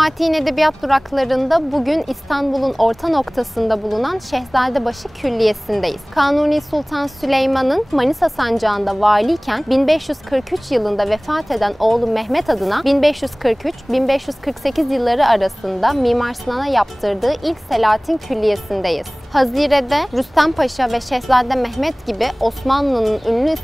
Fatih'in edebiyat duraklarında bugün İstanbul'un orta noktasında bulunan Şehzadebaşı Külliyesi'ndeyiz. Kanuni Sultan Süleyman'ın Manisa Sancağı'nda valiyken 1543 yılında vefat eden oğlu Mehmet adına 1543-1548 yılları arasında Mimar Sinan'a yaptırdığı ilk Selahattin Külliyesi'ndeyiz. Hazire'de Rüstem Paşa ve Şehzade Mehmet gibi Osmanlı'nın ünlü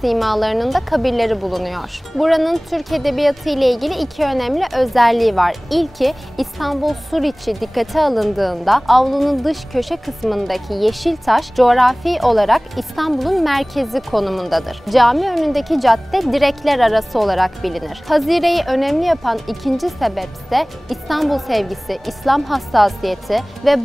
simalarının da kabirleri bulunuyor. Buranın Türk Edebiyatı ile ilgili iki önemli özelliği var. İlki İstanbul Suriçi dikkate alındığında avlunun dış köşe kısmındaki yeşil taş coğrafi olarak İstanbul'un merkezi konumundadır. Cami önündeki cadde direkler arası olarak bilinir. Hazire'yi önemli yapan ikinci sebep ise İstanbul sevgisi, İslam hassasiyeti ve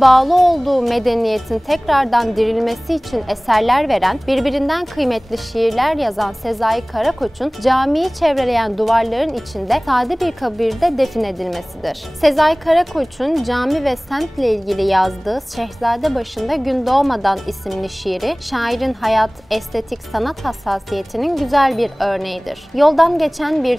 bağlı olduğu medeniyetin tekrardan dirilmesi için eserler veren, birbirinden kıymetli şiirler yazan Sezai Karakoç'un camiyi çevreleyen duvarların içinde sade bir kabirde defin edilmesidir. Sezai Karakoç'un cami ve semtle ilgili yazdığı Şehzade Başında Gün Doğmadan isimli şiiri, şairin hayat, estetik, sanat hassasiyetinin güzel bir örneğidir. Yoldan geçen bir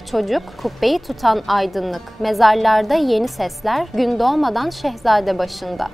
çocuk, kubbeyi tutan aydınlık, mezarlarda yeni sesler, gün doğmadan Şehzade Başında.